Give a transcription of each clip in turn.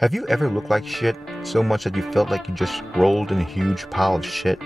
Have you ever looked like shit so much that you felt like you just rolled in a huge pile of shit?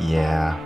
Yeah,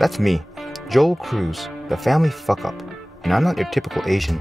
that's me, Joel Cruz, the family fuck up, and I'm not your typical Asian.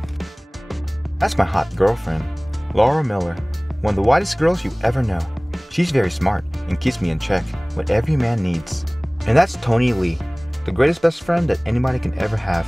That's my hot girlfriend, Laura Miller, one of the whitest girls you ever know. She's very smart and keeps me in check, what every man needs. And that's Tony Lee, the greatest best friend that anybody can ever have.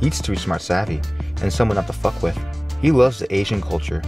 He's too smart savvy and someone not to fuck with. He loves the Asian culture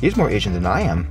He's more Asian than I am.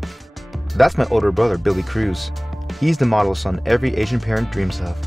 That's my older brother, Billy Cruz. He's the model son every Asian parent dreams of.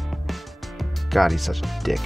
God, he's such a dick.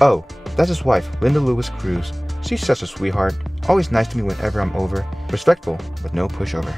Oh, that's his wife, Linda Lewis Cruz. She's such a sweetheart, always nice to me whenever I'm over, respectful, but no pushover.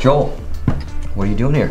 Joel, what are you doing here?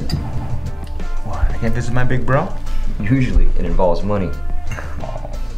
What, I can't visit my big bro? Usually it involves money.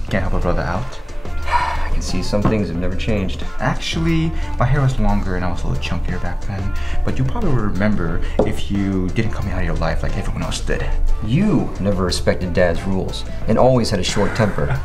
Can't help a brother out. I can see some things have never changed. Actually, my hair was longer and I was a little chunkier back then. But you probably would remember if you didn't come out of your life like everyone else did. You never respected Dad's rules and always had a short temper.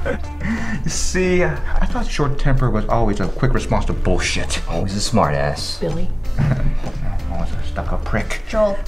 see, I thought short temper was always a quick response to bullshit. Always a smartass. Billy. always a stuck-up prick. Joel.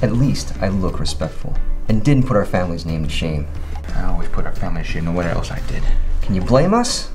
At least I look respectful and didn't put our family's name to shame. I always put our family shit no matter else I did. Can you blame us?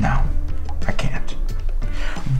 No, I can't.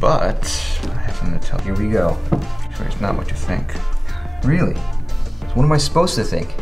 But I have something to tell you. Here we go. Sure, it's not what you think. Really? So what am I supposed to think?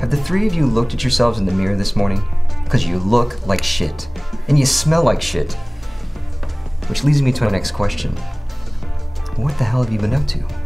Have the three of you looked at yourselves in the mirror this morning? Because you look like shit. And you smell like shit. Which leads me to our next question. What the hell have you been up to?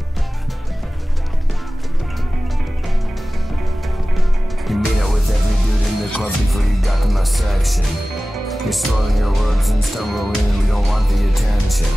Club before you got to my section. You're slurring your words and stumbling, we don't want the attention.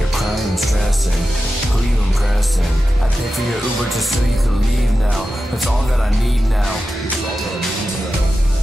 You're crying, stressing, who you impressing? I pay for your Uber just so you could leave now. That's all that I need now.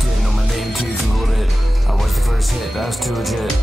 Didn't know my name till you googled it. I was the first hit, that's too legit.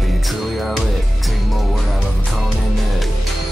But you truly are lit. Drink more water, I love a cone in it.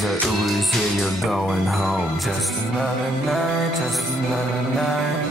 The Uber's here, you're going home. Just another night, just another night.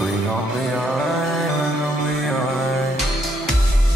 We gon' be alright, we gon' be alright.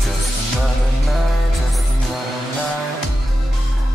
Just another night, just another night.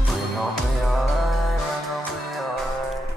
We gon' be alright, we gon' be alright.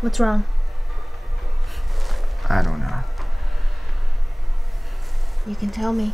What's wrong? I don't know. You can tell me.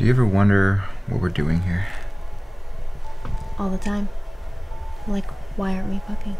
Do you ever wonder what we're doing here? All the time. Like, why aren't we fucking?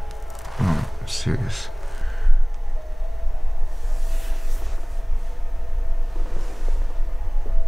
No, I'm serious.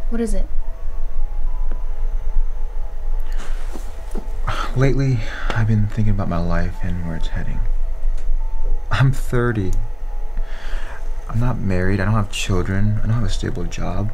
What is it? Lately, I've been thinking about my life and where it's heading. I'm 30. I'm not married, I don't have children, I don't have a stable job.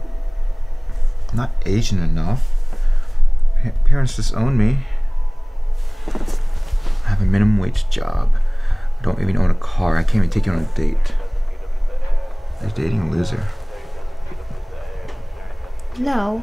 Not Asian enough. Pa parents disown me. I have a minimum wage job. I don't even own a car. I can't even take you on a date. You're dating a loser. No.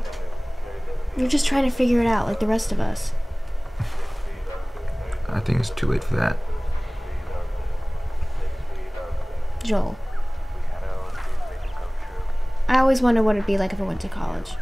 You're just trying to figure it out like the rest of us. I think it's too late for that. Joel. I always wondered what it'd be like if I went to college.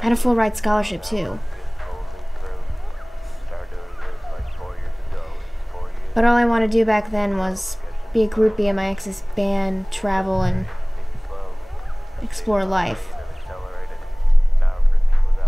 I had a full ride scholarship too. But all I wanted to do back then was be a groupie in my ex's band, travel, and explore life.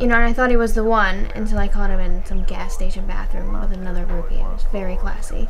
You know, and I thought he was the one until I caught him in some gas station bathroom with another groupie. It was very classy.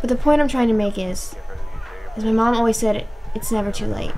But the point I'm trying to make is, as my mom always said it's never too late.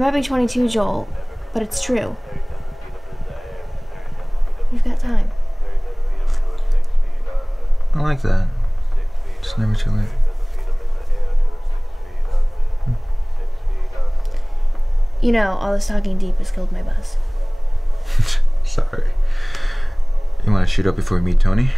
I might be 22, Joel, but it's true. You've got time. I like that. It's never too late. You know, all this talking deep has killed my buzz. Sorry. You want to shoot up before we meet Tony?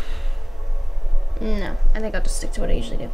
No, I think I'll just stick to what I usually do.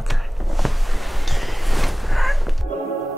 Okay.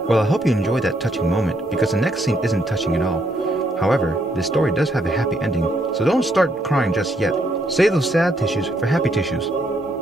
Well, I hope you enjoyed that touching moment because the next scene isn't touching at all. However, this story does have a happy ending, so don't start crying just yet. Save those sad tissues for happy tissues.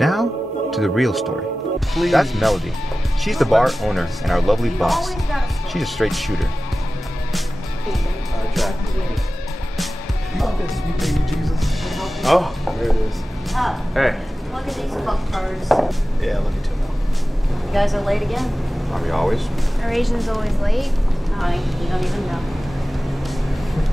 Now, to the real story. Please. That's Melody. She's the bar owner and our lovely boss. She's a straight shooter. Oh, there it is. Hey. Look at these fuckers. Yeah, look at him. You guys are late again? Are we always? Are Asians always late? Honey, you don't even know.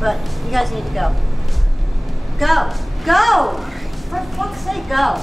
But you guys need to go. Go! Go! For fuck's sake, go!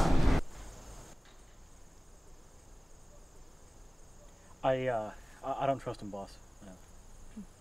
I, uh, I, I don't trust him, boss. No.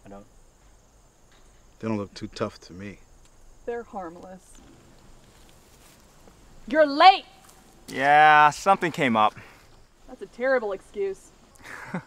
I don't. They don't look too tough to me. They're harmless. You're late! Yeah, something came up. That's a terrible excuse.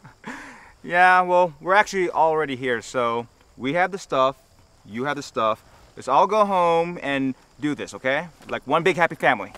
Yeah, well, we're actually already here, so we have the stuff, you have the stuff. Let's all go home and do this, okay? Like one big happy family.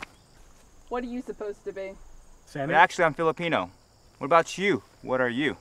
What are you supposed to be? Sammy? But actually, I'm Filipino. What about you? What are you?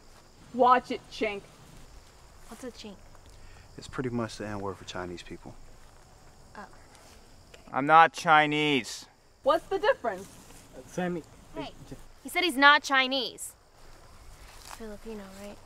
Watch it, chink. What's a chink? It's pretty much the N word for Chinese people. Oh. I'm not Chinese. What's the difference? Sammy. Hey, he said he's not Chinese. Filipino, right?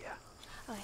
Yeah. Okay.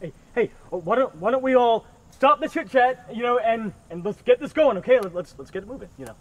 Hey, hey, uh, why don't why don't we all stop the chit chat, you know, and and let's get this going, okay? Let, let's let's get it moving, you know.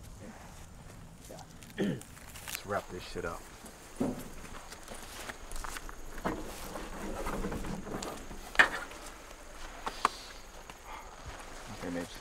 Yeah. let's wrap this shit up. Okay, Mapes.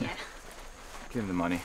Yeah. Give him the money.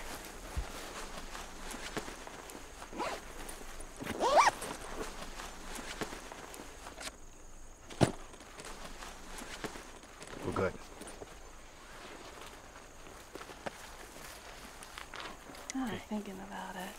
Thinking about it.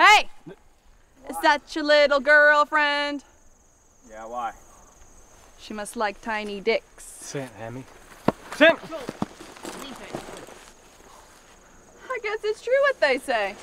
Hey! Is that your little girlfriend? Yeah, why? She must like tiny dicks. Sammy. Sam! I guess it's true what they say.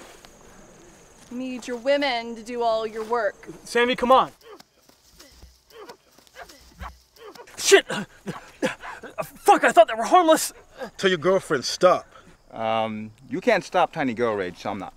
You need your women to do all your work. Sammy, come on. Shit! Uh, uh, uh, fuck, I thought they were harmless. Tell your girlfriend stop. Um, you can't stop tiny girl rage, so I'm not.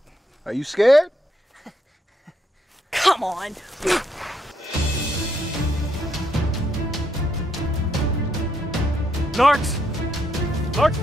Are you scared? Come on! Narks! Narks!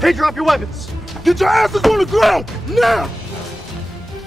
Hey, drop your weapons! Get your asses on the ground! Now!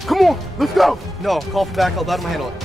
Come on, let's go! No, call for backup. Let him handle it.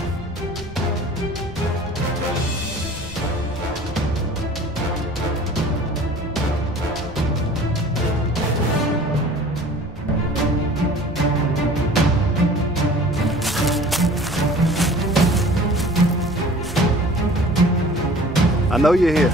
Know you're here.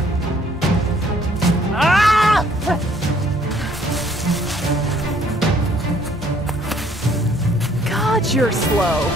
God, you're slow.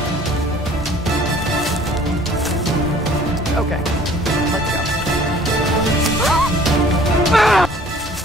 Okay, let's go.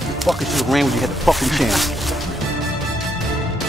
You fucking should have ran when you had the fucking chance.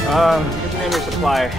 Um, get the name of your supplier.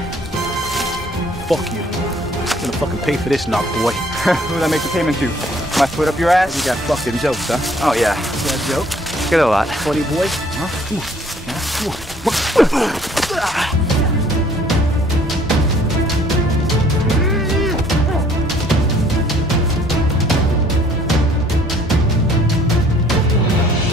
Fuck you. I'm gonna fucking pay for this knock, boy. Who'd I make the payment to? My foot up your ass? You got fucking jokes, huh? Oh, yeah. You got joke? Get a lot. Funny boy?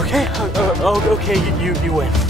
Okay, uh, uh, oh, okay, you, you, you win.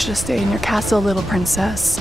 Should have stayed in your castle, little princess.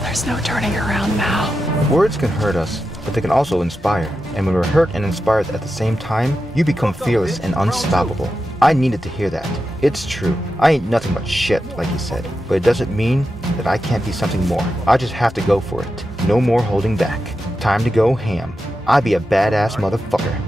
There's no turning around now. Words can hurt us, but they can also inspire. And when we're hurt and inspired at the same time, you become fearless and unstoppable. I needed to hear that. It's true. I ain't nothing but shit, like you said. But it doesn't mean that I can't be something more. I just have to go for it. No more holding back. Time to go ham. I be a badass motherfucker.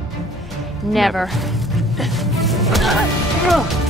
Never.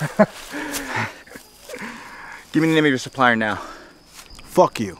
Give me the name of your supplier now. Fuck you.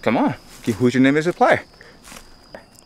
Come on. Who's your name of your supplier?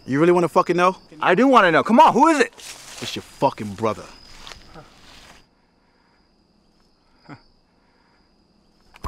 You really want to fucking know? I do want to know. Come on, who is it? It's your fucking brother.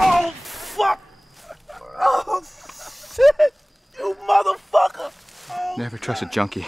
Oh, fuck! Oh, shit! You motherfucker! Never trust a junkie.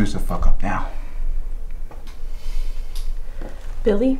Who's the fuck up now? Billy?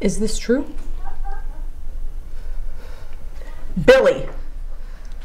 Is this true? Billy!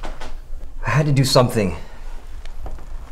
I had to do something.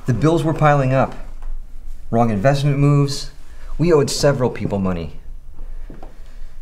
The bills were piling up. Wrong investment moves. We owed several people money.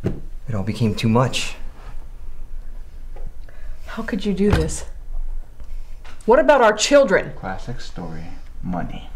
It all became too much. How could you do this? What about our children? Classic story. Money.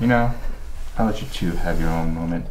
You know, I'll let you two have your own moment,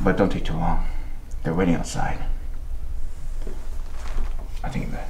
but don't take too long. They're waiting outside. I think that.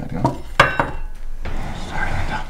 Let go. Sorry, Linda.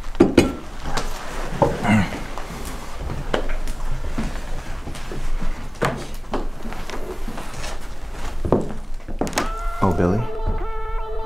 Oh, Billy?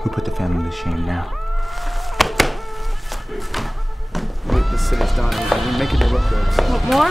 Who put the family to shame now? Wait, the city's done. We're making it look good. so- Want more?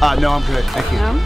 Uh, no, I'm good. Thank you. No?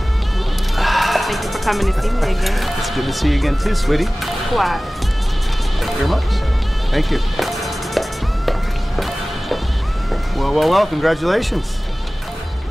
Thank you for coming to see me again. It's good to see you again, too, sweetie. Quiet. Thank you very much. Thank you. Well, well, well, congratulations.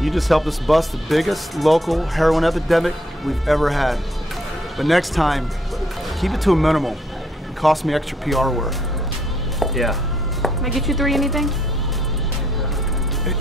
You just helped us bust the biggest local heroin epidemic we've ever had. But next time, keep it to a minimal. It costs me extra PR work. Yeah. Can I get you three anything?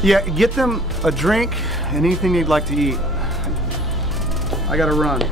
Yeah, get them a drink and anything they'd like to eat. I gotta run.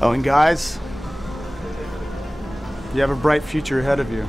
Oh, and guys, you have a bright future ahead of you.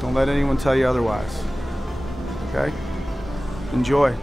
Don't let anyone tell you otherwise. Okay? Enjoy.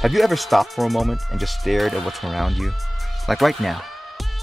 Have you ever stopped for a moment and just stared at what's around you? Like right now,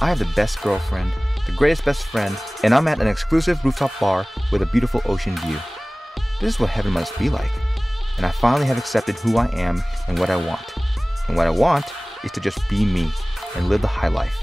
I have the best girlfriend, the greatest best friend, and I'm at an exclusive rooftop bar with a beautiful ocean view. This is what heaven must be like. And I finally have accepted who I am and what I want. And what I want is to just be me and live the high life.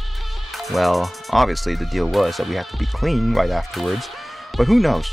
Well, obviously the deal was that we have to be clean right afterwards, but who knows?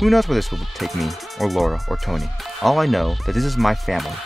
Who knows where this will take me, or Laura, or Tony? All I know that this is my family.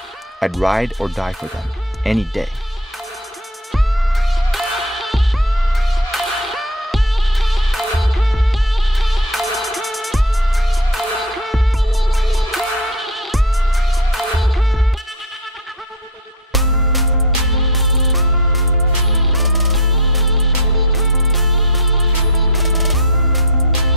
I'd ride or die for them, any day.